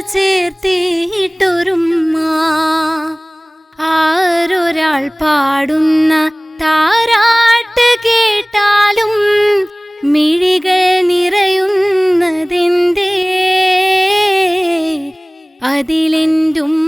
കൽബോട് ചേർത്തിയിട്ടൊരുമ്മ. ആരൊരാൾ പാടുന്ന താരാട്ട് കേട്ടാലും മിഴികൾ നിറയുന്നതെന്തേ? അതിലെന്റുമ്മാന്റെ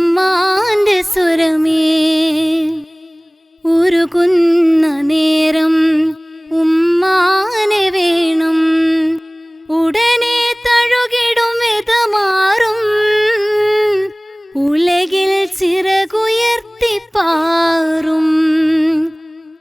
ചിറകുയർത്തിപ്പാറും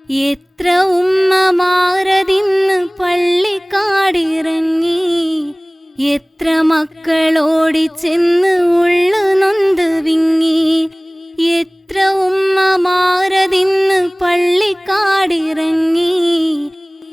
എത്ര ഉമ്മമാരതിന്ന് പള്ളിക്കാടിറങ്ങി. എത്ര മക്കളോടി ചെന്ന് ഉള്ളു നൊന്ത് വിങ്ങി. എത്ര ഉമ്മമാരതിന്ന് പള്ളിക്കാടിറങ്ങി.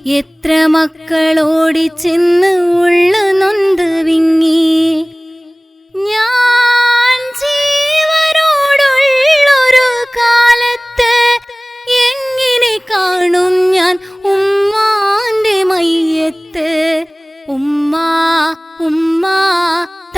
എത്ര മക്കളോടി ചെന്ന് ഉള്ളു നൊന്ത് വിങ്ങി.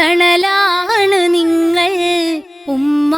തണലാണ് നിങ്ങൾ. ഉമ്മ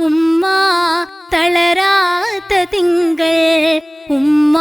ഉമ്മ തളരാത്ത തിങ്കൾ. ഉമ്മ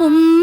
ഉമ്മ